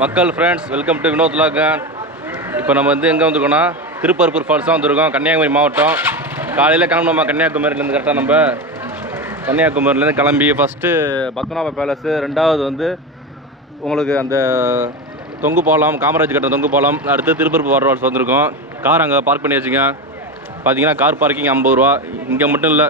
மக்கள் friends welcome to Vinoth log இப்போ நம்ம வந்து எங்கே வந்திருக்கோம்னா திருப்பரப்பூர் ஃபால்ஸ் தான் வந்திருக்கோம் கன்னியாகுமரி மாவட்டம். காலையில் கிளம்பணுமா கன்னியாகுமரியிலேருந்து கரெக்டாக நம்ம? கன்னியாகுமரியிலேருந்து கிளம்பி ஃபஸ்ட்டு பத்மநாப பேலஸு ரெண்டாவது வந்து உங்களுக்கு அந்த தொங்கு பாலம் காமராஜ் கட்டுற தொங்கு பாலம் அடுத்து திருப்பரப்பு வாட்டர் ஃபால்ஸ் வந்திருக்கோம். கார் அங்கே பார்க் பண்ணி வச்சுங்க. பார்த்தீங்கன்னா கார் பார்க்கிங் ஐம்பது ரூபா. இங்கே மட்டும் இல்லை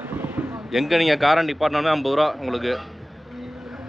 எங்கே நீங்கள் காரை நிப்பாட்டினாலும் ஐம்பது ரூபா உங்களுக்கு.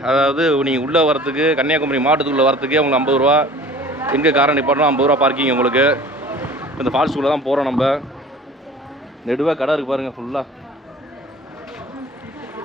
அதாவது நீங்கள் உள்ளே வரத்துக்கு கன்னியாகுமரி மாவட்டத்துக்குள்ளே வரத்துக்கு உங்களுக்கு ஐம்பது ரூபா. எங்கே காரை நிப்பாட்டணும் ஐம்பது ரூபா பார்க்கிங் உங்களுக்கு. இந்த ஃபால்ஸ்குள்ளே தான் போகிறோம் நம்ம. நெடுவாக கடை இருக்குது பாருங்கள் ஃபுல்லாக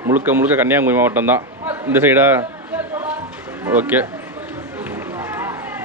முழுக்க முழுக்க கன்னியாகுமரி மாவட்டம் தான். இந்த சைடா ஓகே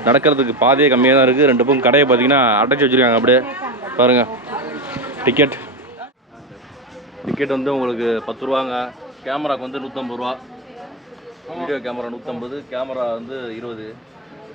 நடக்கிறதுக்கு பாதையே கம்மியாக தான் இருக்குது ரெண்டு பக்கம் கடையை பார்த்தீங்கன்னா அடைச்சி வச்சுருக்காங்க அப்படியே. பாருங்கள் டிக்கெட் டிக்கெட் வந்து உங்களுக்கு பத்து ரூபாங்க. கேமராவுக்கு வந்து நூற்றம்பது ரூபா. வீடியோ கேமரா நூற்றம்பது கேமரா வந்து இருபது.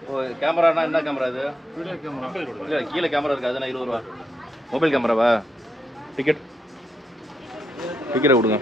ஓ கேமரானா என்ன கேமரா இது? வீடியோ கேமரா இல்லை கீழே கேமரா இருக்குது அதுனா இருபது ரூபா. மொபைல் கேமராவா? டிக்கெட் டிக்கெட்டை கொடுங்க.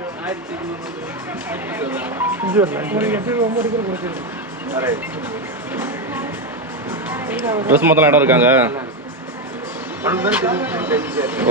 ட்ரெஸ் மொத்தம் இடம் இருக்காங்க?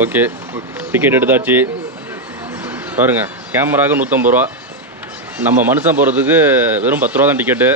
ஓகே டிக்கெட் எடுத்தாச்சு. பாருங்க கேமராவுக்கு நூற்றம்பது ரூபா. நம்ம மனுஷன் போகிறதுக்கு வெறும் பத்து ரூபா தான் டிக்கெட்டு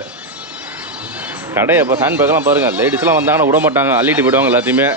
கடை இப்போ சாண்ட் பேக்கெல்லாம் பாருங்கள் லேடிஸ்லாம் வந்தாங்கன்னா விட மாட்டாங்க. அள்ளிட்டு போயிடுவாங்க எல்லாத்தையுமே.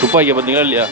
துப்பாக்கியை பார்த்தீங்களா இல்லையா?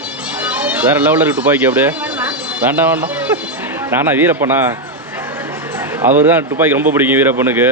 வேறு லெவலில் இருக்குது துப்பாக்கி அப்படியே. வேண்டாம் வேண்டாம். நானா வீரப்பனா? அவர் தான் துப்பாக்கி ரொம்ப பிடிக்கும் வீரப்பனுக்கு.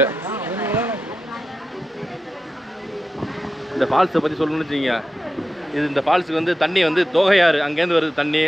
இந்த ஃபால்ஸை பற்றி சொல்லணும்னு வச்சுங்க இது இந்த ஃபால்ஸுக்கு வந்து தண்ணி வந்து தோகையாறு. அங்கேருந்து வருது தண்ணி.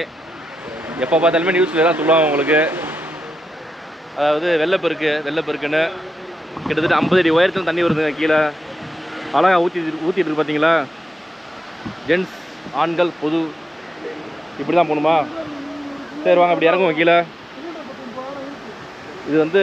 எப்போ பார்த்தாலுமே நியூஸில் தான் சொல்லுவாங்க உங்களுக்கு. அதாவது வெள்ளப்பெருக்கு வெள்ளப்பெருக்குன்னு கிட்டத்தட்ட ஐம்பது அடி உயரத்தில் தண்ணி வருதுங்க கீழே. அழகாக ஊற்றி ஊற்றிட்டு இருக்கு பார்த்தீங்களா ஜென்ஸ் ஆண்கள் பொது இப்படி தான் போகணுமா? சரி வாங்க அப்படி இறங்குவோம் கீழே. இது வந்து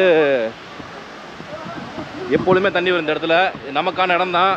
எப்பொழுதுமே தண்ணி வரும் இந்த இடத்துல. இது நமக்கான இடம் தான்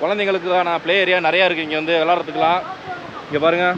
குழந்தைங்களுக்கான ப்ளே ஏரியா நிறையா இருக்குது இங்கே வந்து விளாட்றதுக்கெலாம் இங்கே பாருங்கள்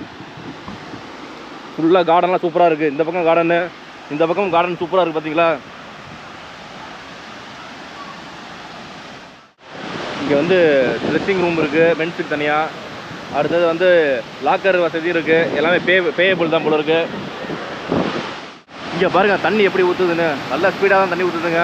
ஃபுல்லாக கார்டன்லாம் சூப்பராக இருக்குது இந்த பக்கம் கார்டனு இந்த பக்கம் கார்டன் சூப்பராக இருக்குது பார்த்தீங்களா இங்கே வந்து ட்ரெஸ்ஸிங் ரூம் இருக்குது மென்ஸுக்கு தனியாக அடுத்தது வந்து லாக்கர் வசதி இருக்குது எல்லாமே பே பேயபிள் தான் போல இருக்குது இங்கே பாருங்கள் தண்ணி எப்படி ஊற்றுதுன்னு நல்ல ஸ்பீடாக தான் தண்ணி ஊற்றுதுங்க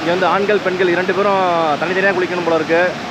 இங்கே வந்து ஆண்கள் பெண்கள் இரண்டு பேரும் தனித்தனியாக குளிக்கணும் போல இருக்குது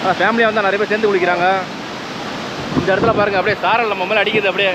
ஆனால் ஃபேமிலியாக வந்தால் நிறைய பேர் சேர்ந்து குளிக்கிறாங்க. இந்த இடத்துல பாருங்கள் அப்படியே சாரல் நம்ம மேலே அடிக்குது அப்படியே.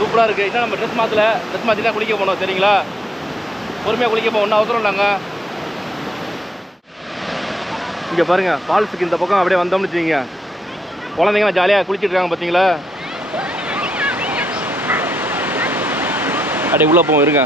சூப்பராக இருக்குது இன்னும் நம்ம ட்ரெஸ் மாற்றல ட்ரெஸ் மாற்றி தான் குளிக்க போனோம் சரிங்களா? பொறுமையாக குளிக்க போகணும் ஒன்றும் அவசரம் இல்லைங்க. இங்கே பாருங்கள் ஃபால்ஸுக்கு இந்த பக்கம் அப்படியே வந்தோம்னு வச்சுக்கிங்க. குழந்தைங்களாம் ஜாலியாக குளிச்சுட்ருக்காங்க பார்த்தீங்களா அப்படியே உள்ளே போவோம் இருங்க.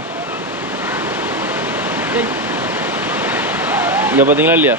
இங்கே பார்த்தீங்களா இல்லையா?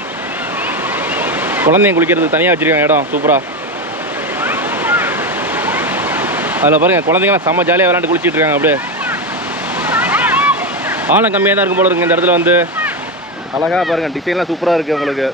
குழந்தைங்க குளிக்கிறது தனியாக வச்சுருக்காங்க இடம் சூப்பராக அதில் பாருங்கள் குழந்தைங்களாம் செம்ம ஜாலியாக விளாண்டு குளிச்சுட்டு இருக்காங்க அப்படியே. ஆழம் கம்மியாக தான் இருக்கும் போல இருக்குங்க இந்த இடத்துல வந்து. அழகாக பாருங்கள் டிசைன்லாம் சூப்பராக இருக்குது உங்களுக்கு.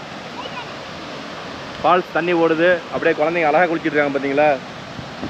ஃபால்ஸ் தண்ணி ஓடுது. அப்படியே குழந்தைங்க அழகாக குளிச்சுட்டு இருக்காங்க பார்த்தீங்களா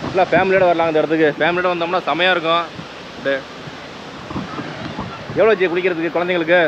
ஃபுல்லாக ஃபேமிலியோட வரலாங்க இந்த இடத்துக்கு. ஃபேமிலியோட வந்தோம்னா செமையாக இருக்கும். அப்படியே. எவ்வளோ ஜி குளிக்கிறதுக்கு குழந்தைங்களுக்கு?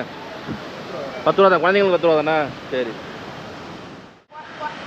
பத்து ரூபா தான். குழந்தைங்களுக்கு பத்து ரூபா தானே? சரி.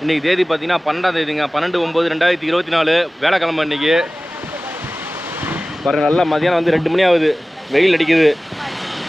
இன்றைக்கி தேதி பார்த்தீங்கன்னா பன்னெண்டாம் தேதிங்க. பன்னெண்டு ஒம்பது ரெண்டாயிரத்தி இருபத்தி நாலு. வேலைக்கிழமை இன்றைக்கி பாருங்கள் நல்லா மதியானம் வந்து ரெண்டு மணி ஆகுது. வெயில் அடிக்குது.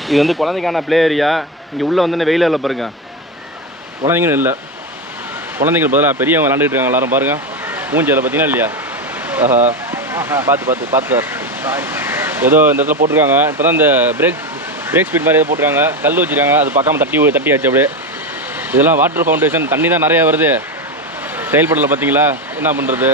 இது வந்து குழந்தைக்கான ப்ளே ஏரியா இங்கே உள்ளே வந்து வெயில் இல்லை பாருங்க. குழந்தைங்களும் இல்லை. குழந்தைங்க பதிலாக பெரியவங்க விளாண்டுட்டு இருக்காங்க எல்லாரும் பாருங்க. மூஞ்சியில் பார்த்தீங்கன்னா இல்லையா? ஆஹா. பார்த்து பார்த்து பார்த்து சார். ஏதோ இந்த இடத்துல போட்டிருக்காங்க. இப்போ தான் இந்த பிரேக் பிரேக் ஸ்பீட் மாதிரி ஏதோ போட்டிருக்காங்க. கல் வச்சுருக்காங்க. அது பார்க்காம தட்டி தட்டியாச்சு அப்படியே. இதெல்லாம் வாட்டர் ஃபவுண்டேஷன் தண்ணி தான் நிறையா வருது. செயல்படலை பார்த்தீங்களா? என்ன பண்ணுறது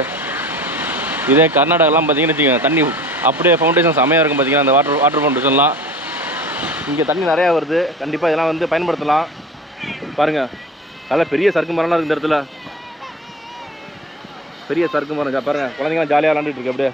இதே கர்நாடகாலாம் பார்த்தீங்கன்னு வச்சுக்கோங்க தண்ணி அப்படியே ஃபவுண்டேஷன் செமையாக இருக்கும் பார்த்தீங்கன்னா அந்த வாட்டர் வாட்டர் ஃபவுண்டேஷன்லாம் இங்கே தண்ணி நிறையா வருது. கண்டிப்பாக இதெல்லாம் வந்து பயன்படுத்தலாம். பாருங்கள் நல்லா பெரிய சறுக்கு மரம்லாம் இருக்குது இந்த இடத்துல. பெரிய சறுக்கு மரம் பாருங்கள் பாருங்க. குழந்தைங்களாம் ஜாலியாக விளாண்டுட்டு இருக்கு. அப்படியே.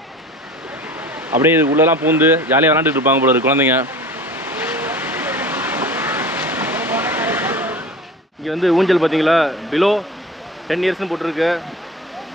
அப்படியே இது உள்ளெல்லாம் பூந்து ஜாலியாக விளாண்டுட்டு இருப்பாங்க போல இருக்கு குழந்தைங்க. இங்கே வந்து ஊஞ்சல் பார்த்தீங்களா பிலோ டென் இயர்ஸ்னு போட்டிருக்கு.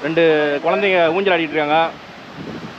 ரெண்டு குழந்தைங்க ஊஞ்சல் ஆடிட்டு இருக்காங்க.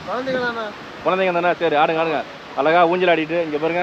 குழந்தைங்களாண்ணா? குழந்தைங்க தானே சரி ஆடுங்க ஆடுங்க. அழகா ஊஞ்சல் ஆடிட்டு இங்கே பாருங்க.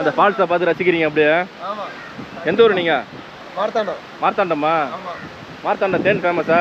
அந்த ஃபால்ஸை பார்த்து ரசிக்கிறீங்க அப்படியே. எந்த ஊர் நீங்கள் மார்த்தாண்டம். மார்த்தாண்டமா? மார்த்தாண்டம் தேன் ஃபேமஸா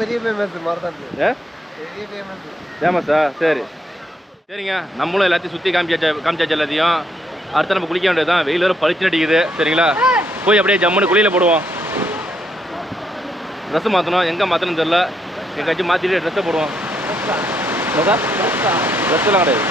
பெரிய ஃபேமஸ் மார்த்தாண்டம். ஏ? பெரிய ஃபேமஸ் சரி. சரிங்க. நம்மளும் எல்லாத்தையும் சுற்றி காமிச்சாச்சு காமிச்சாச்சு எல்லாத்தையும்? அடுத்து நம்ம குளிக்க வேண்டியதுதான். வெயில் வேறு பளிச்சுன்னு அடிக்குது. சரிங்களா? போய் அப்படியே ஜம்முன்னு குளியில் போடுவோம். ட்ரெஸ்ஸு மாற்றணும் எங்கே மாற்றணும்னு தெரில எங்கேயாச்சும் மாற்றிட்டு ட்ரெஸ்ஸை போடுவோம். ட்ரெஸ்ஸெல்லாம் கிடையாது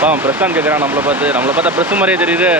பாவம் ப்ரெஸ்ஸான்னு கேட்குறான் நம்மளை பார்த்து நம்மளை பார்த்தா ப்ரெஸ் மாதிரியே தெரியுது.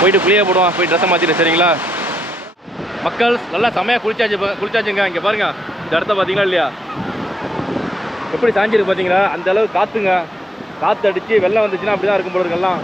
போயிட்டு குளியே போடுவோம் போய் ட்ரெஸ்ஸை மாற்றிட்டு சரிங்களா? மக்கள் நல்லா செமையாக குளிச்சாச்சு பா- குளிச்சாச்சுங்க. இங்கே பாருங்க. இந்த இடத்த பார்த்தீங்களா இல்லையா? எப்படி சாஞ்சிருக்கு பார்த்தீங்களா? அந்த அளவு காற்றுங்க காற்று அடித்து வெள்ளம் வந்துச்சுன்னா அப்படி தான் இருக்கும் போல எல்லாம்.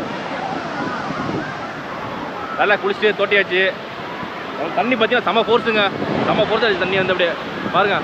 நல்லா குளிச்சுட்டு தோட்டியாச்சு. தண்ணி பார்த்தீங்கன்னா செம ஃபோர்ஸுங்க செம ஃபோர்ஸ் ஆச்சு தண்ணி வந்து அப்படியே. பாருங்க.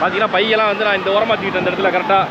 பார்த்தீங்கன்னா பையெல்லாம் வந்து நான் இந்த ஓரமாக வச்சுக்கிட்டேன் இந்த இடத்துல கரெக்டாக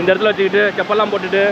இந்த இடத்துல வச்சுக்கிட்டு செப்பல்லாம் போட்டுட்டு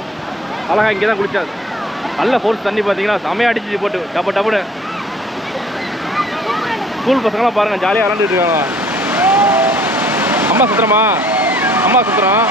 அழகா இங்கே தான் குளிச்சேன் நல்ல ஃபோர்ஸ் தண்ணி பார்த்தீங்கன்னா செமையாக அடிச்சு போட்டு. டப்பு டப்புன்னு. ஸ்கூல் பசங்களாம் பாருங்கள் ஜாலியாக விளாண்டுட்டு இருக்காங்க. அம்மா சுத்துறமா அம்மா சுத்துறோம்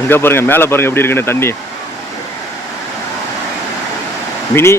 அங்கே பாருங்க மேலே பாருங்க எப்படி இருக்குன்னு தண்ணி. மினி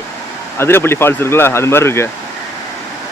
அதிரப்பள்ளி ஃபால்ஸ் இருக்குல்ல அது மாதிரி இருக்குது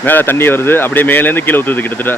மேலே தண்ணி வருது. அப்படியே மேலேருந்து கீழே ஊற்றுது கிட்டத்தட்ட.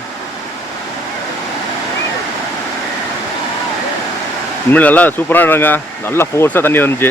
இன்னும் நல்லா சூப்பராக இருங்க நல்லா ஃபோர்ஸாக தண்ணி வந்துச்சு.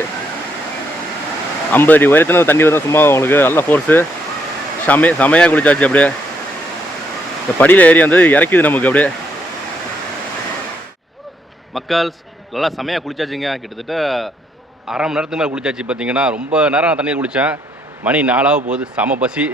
ஐம்பது அடி உயரத்தில் தண்ணி வந்தால் சும்மா உங்களுக்கு. நல்ல ஃபோர்ஸு செமைய செமையாக குளிச்சாச்சு அப்படியே. இந்த படியில் ஏறி வந்து இறக்கிது நமக்கு அப்படியே. மக்கள் நல்லா செமையாக குளிச்சாச்சுங்க. கிட்டத்தட்ட அரை மணி நேரத்துக்கு மேலே குளிச்சாச்சு. பார்த்தீங்கன்னா ரொம்ப நேரம் தண்ணியில் குளித்தேன் மணி நாலாக போகுது. செம பசி.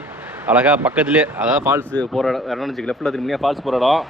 அழகாக பக்கத்துலேயே அதாவது ஃபால்ஸு போகிற இடம் இடம்னு வச்சுக்க லெஃப்ட்டில் திரும்பியா ஃபால்ஸ் போகிற இடம்.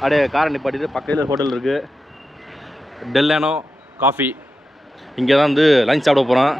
அப்படியே காரை நிப்பாட்டிட்டு பக்கத்தில் ஹோட்டல் இருக்குது டெல்லானோ காஃபி இங்கே தான் வந்து லஞ்ச் சாப்பிட போகிறோம்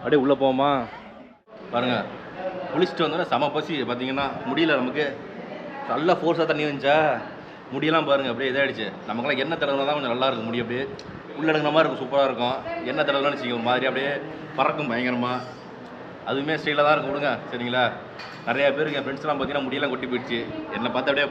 அப்படியே உள்ளே போவோமா? பாருங்கள் குளிச்சுட்டு வந்தோடனே செம பசி பார்த்தீங்கன்னா முடியல நமக்கு. நல்ல ஃபோர்ஸாக தண்ணி வந்துச்சா? முடியெல்லாம் பாருங்கள் அப்படியே இதாகிடுச்சு நமக்குலாம் எண்ணெய் தடவை தான் கொஞ்சம் நல்லா இருக்கும் முடி அப்படியே. உள்ளடங்கின மாதிரி இருக்கும் சூப்பராக இருக்கும். எண்ணெய் தடவைலாம் வச்சுக்கோங்க மாதிரி அப்படியே பறக்கும் பயங்கரமாக அதுவுமே ஸ்டைலாக தான் இருக்கும் விடுங்க. சரிங்களா? நிறையா பேருக்கு என் ஃப்ரெண்ட்ஸ்லாம் பார்த்தீங்கன்னா முடியெல்லாம் கொட்டி போயிடுச்சு. என்னை பார்த்து அப்படியே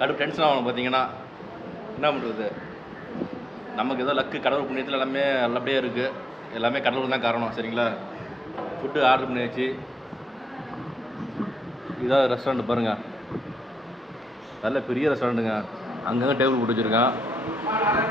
கடுப்பு டென்ஷன் ஆகணும் பார்த்தீங்கன்னா என்ன பண்ணுறது நமக்கு ஏதோ லக்கு கடவுள் புண்ணியத்தில் எல்லாமே நல்லபடியாக இருக்குது எல்லாமே கடவுள் தான் காரணம். சரிங்களா? ஃபுட்டு ஆர்டர் பண்ணியாச்சு. இதான் ரெஸ்டாரண்ட் பாருங்க. நல்ல பெரிய ரெஸ்டாரண்ட்டுங்க அங்கங்கே டேபிள் போட்டு வச்சுருக்கான்.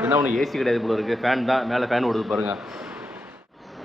என்ன ஒன்று ஏசி கிடையாது போல இருக்குது ஃபேன் தான். மேலே ஃபேன் ஓடுது பாருங்கள்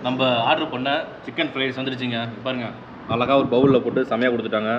நம்ம ஆர்டர் பண்ண சிக்கன் ஃப்ரைஸ் ரைஸ் வந்துருச்சுங்க. பாருங்கள் பாருங்க. அழகாக ஒரு பவுலில் போட்டு செமையாக கொடுத்துட்டாங்க.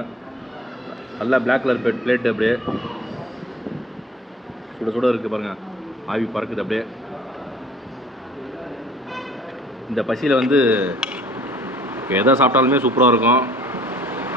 நல்லா பிளாக் கலர் பிளேட் பிளேட் அப்படியே. சுட சுட இருக்குது பாருங்கள் ஆவி பறக்குது அப்படியே. இந்த பசியில் வந்து எதை சாப்பிட்டாலுமே சூப்பராக இருக்கும்.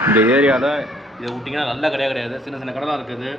இந்த ஏரியாவில் இதை விட்டிங்கன்னா நல்ல கடையாக கிடையாது. சின்ன சின்ன கடைலாம் இருக்குது.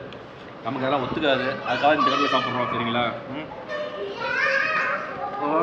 நமக்கு அதெல்லாம் ஒத்துக்காது. அதுக்காக இந்த கடையில் சாப்பிட்றோம் சரிங்களா ம் ஆ.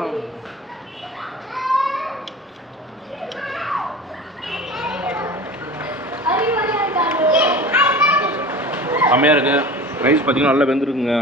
செம்மையாக இருக்குது ரைஸ் பார்த்தீங்கன்னா நல்லா வெந்துருக்குங்க.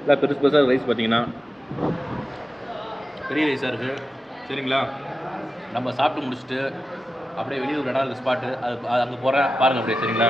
நல்லா பெருசு பெருசாக ரைஸ் பார்த்தீங்கன்னா பெரிய ரைஸாக இருக்குது சரிங்களா? நம்ம சாப்பிட்டு முடிச்சுட்டு அப்படியே வெளியே ஒரு இடம் இருக்குது ஸ்பாட்டு அது அங்கே போகிறேன் பாருங்கள் அப்படியே சரிங்களா?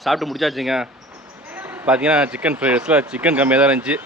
சாப்பிட்டு முடிச்சாச்சுங்க. பார்த்தீங்கன்னா சிக்கன் ஃப்ரைட் ரைஸில் சிக்கன் கம்மியாக தான் இருந்துச்சு.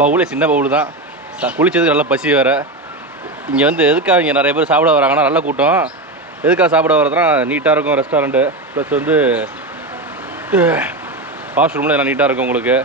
பவுலே சின்ன பவுல் தான். ச- குளிச்சதுக்கு நல்லா பசி வேறு. இங்கே வந்து எதுக்காக இங்கே நிறைய பேர் சாப்பிட வராங்கன்னா நல்ல கூட்டம். எதுக்காக சாப்பிட வரதுனா நீட்டாக இருக்கும் ரெஸ்டாரண்ட்டு ப்ளஸ் வந்து வாஷ்ரூம்லாம் எல்லாம் நீட்டாக இருக்கும் உங்களுக்கு.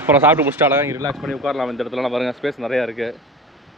அப்புறம் சாப்பிட்டு முடிச்சுட்டு இங்கே ரிலாக்ஸ் பண்ணி உட்காரலாம். இந்த இடத்துலலாம் பாருங்கள் ஸ்பேஸ் நிறையா இருக்குது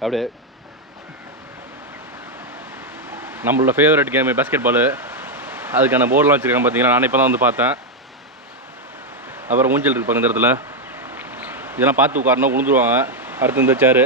அப்படியே. நம்மளோட ஃபேவரட் கேம் பேஸ்கெட் பாலு அதுக்கான போர்டெலாம் வச்சுருக்காங்க பார்த்தீங்கன்னா நான் இப்போ தான் வந்து பார்த்தேன். அப்புறம் ஊஞ்சல் இருப்பாங்க பாருங்க இந்த இடத்துல. இதெல்லாம் பார்த்து உட்காரணும் விழுந்துருவாங்க அடுத்து இந்த சேரு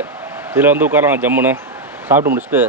இதில் வந்து உட்காரலாம் ஜம்முன்னு. சாப்பிட்டு முடிச்சுட்டு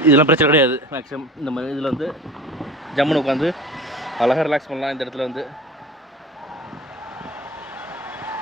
இதெல்லாம் பிரச்சனை கிடையாது. மேக்ஸிமம் இந்த மாதிரி இதில் வந்து ஜம்முன்னு உட்காந்து அழகாக ரிலாக்ஸ் பண்ணலாம் இந்த இடத்துல வந்து.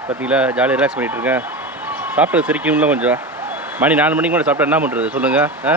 பார்த்தீங்களா ஜாலியாக ரிலாக்ஸ் பண்ணிகிட்ருக்கேன் சாப்பிட்டது சிரிக்கும்ல கொஞ்சம். மணி நாலு மணிக்கு கூட சாப்பிட்டா என்ன பண்ணுறது சொல்லுங்கள் ஆ?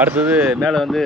அடுத்தது மேலே வந்து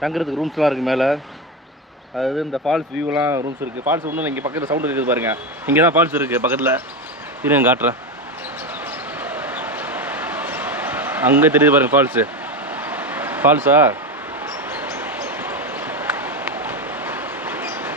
தங்குறதுக்கு ரூம்ஸ்லாம் இருக்குது மேலே. அதாவது இந்த ஃபால்ஸ் வியூலாம் ரூம்ஸ் இருக்குது ஃபால்ஸ் ஒன்றும் இங்கே பக்கத்தில் சவுண்ட் இருக்குது பாருங்கள் இங்கே தான் ஃபால்ஸ் இருக்குது பக்கத்தில். இருங்க காட்டுறேன். அங்கே தெரியுது பாருங்கள் ஃபால்ஸு ஃபால்ஸா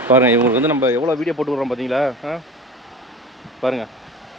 பாருங்கள் இவங்களுக்கு வந்து நம்ம எவ்வளோ வீடியோ போட்டு விட்றோம் பார்த்தீங்களா ஆ? பாருங்கள்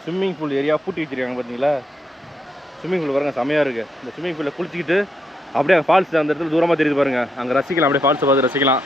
ஸ்விம்மிங் பூல் ஏரியா பூட்டி வச்சிருக்காங்க பார்த்தீங்களா ஸ்விம்மிங் பூல் பாருங்கள் செமையாக இருக்குது இந்த ஸ்விம்மிங் பூலில் குளிச்சிக்கிட்டு அப்படியே ஃபால்ஸ் அந்த இடத்துல தூரமாக தெரியுது பாருங்கள் அங்கே ரசிக்கலாம் அப்படியே ஃபால்ஸை பார்த்து ரசிக்கலாம்.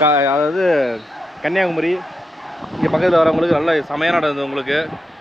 கா அதாவது கன்னியாகுமரி இங்கே பக்கத்தில் வரவங்களுக்கு நல்ல செமையான இடம் உங்களுக்கு.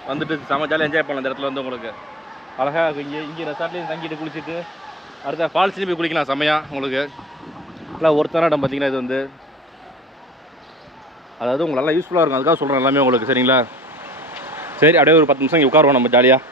வந்துட்டு செம ஜாலியாக என்ஜாய் பண்ணலாம் அந்த இடத்துல வந்து உங்களுக்கு. அழகாக இங்கே இங்கே ரெசார்ட்லேயும் தங்கிட்டு குளிச்சுட்டு அடுத்த ஃபால்ஸ்லேயும் போய் குளிக்கலாம் செமையாக உங்களுக்கு. நல்லா ஒருத்தரான இடம் பார்த்தீங்கன்னா இது வந்து. அதாவது உங்களுக்கு நல்லா யூஸ்ஃபுல்லாக இருக்கும். அதுக்காக சொல்கிறேன் எல்லாமே உங்களுக்கு சரிங்களா? சரி அப்படியே ஒரு பத்து நிமிஷம் இங்கே உட்காருவோம் நம்ம ஜாலியாக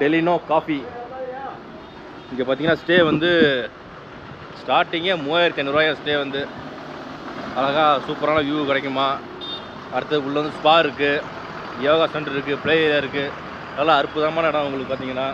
டெலினோ காஃபி இங்கே பார்த்தீங்கன்னா ஸ்டே வந்து ஸ்டார்டிங்கே மூவாயிரத்தி ஐநூறுரூவாயா ஸ்டே வந்து. அழகாக சூப்பரான வியூ கிடைக்குமா? அடுத்தது உள்ள வந்து ஸ்பா இருக்குது யோகா சென்டர் இருக்குது ப்ளே ஏரியா இருக்குது நல்லா அற்புதமான இடம் உங்களுக்கு பார்த்தீங்கன்னா.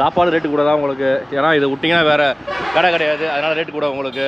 சாப்பாடு ரேட்டு கூட தான் உங்களுக்கு. ஏன்னா இதை விட்டிங்கன்னா வேறு கடை கிடையாது. அதனால் ரேட்டு கூட உங்களுக்கு.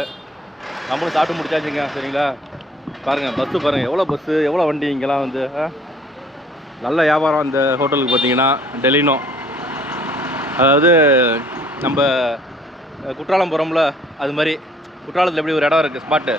நம்மளும் சாப்பிட்டு முடிச்சாச்சுங்க சரிங்களா? பாருங்கள் பஸ்ஸு பாருங்கள் எவ்வளோ பஸ்ஸு எவ்வளோ வண்டி இங்கெல்லாம் வந்து நல்ல வியாபாரம் அந்த ஹோட்டலுக்கு பார்த்தீங்கன்னா டெலினோ அதாவது நம்ம குற்றாலம் போகிறோம்ல அது மாதிரி. குற்றாலத்தில் எப்படி ஒரு இடம் இருக்குது ஸ்பாட்டு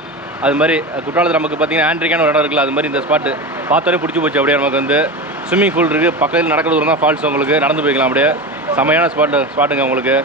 அது மாதிரி குற்றாலத்தில் நமக்கு பார்த்தீங்கன்னா ஆண்ட்ரிக்கான ஒரு இடம் இருக்குல்ல அது மாதிரி இந்த ஸ்பாட்டு பார்த்தோன்னே பிடிச்சி போச்சு அப்படியே நமக்கு வந்து. ஸ்விம்மிங் பூல் இருக்குது பக்கத்தில் நடக்கிற தூரம் தான் ஃபால்ஸ் உங்களுக்கு. நடந்து போய்க்கலாம் அப்படியே. செமையான ஸ்பாட்டு ஸ்பாட்டுங்க உங்களுக்கு.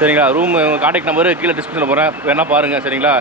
சரிங்களா? ரூம் காண்டாக்ட் நம்பரு கீழே டிஸ்கிரிப்ஷனில் போகிறேன் வேணால் பாருங்கள் சரிங்களா?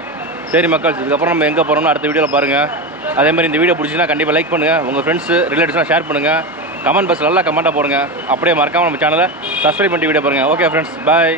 சரி மக்கள் இதுக்கப்புறம் நம்ம எங்கே போகிறோம்னு அடுத்த வீடியோவில் பாருங்கள் அதே மாதிரி இந்த வீடியோ பிடிச்சினா கண்டிப்பாக லைக் பண்ணுங்கள் உங்கள் ஃப்ரெண்ட்ஸு ரிலேட்டிவ்ஸ்லாம் ஷேர் பண்ணுங்கள் கமெண்ட் பாக்ஸ் நல்லா கமெண்ட்டாக போடுங்க. அப்படியே மறக்காமல் நம்ம சேனலை சப்ஸ்கிரைப் பண்ணிட்டு வீடியோ பாருங்கள் ஓகே ஃப்ரெண்ட்ஸ் பாய்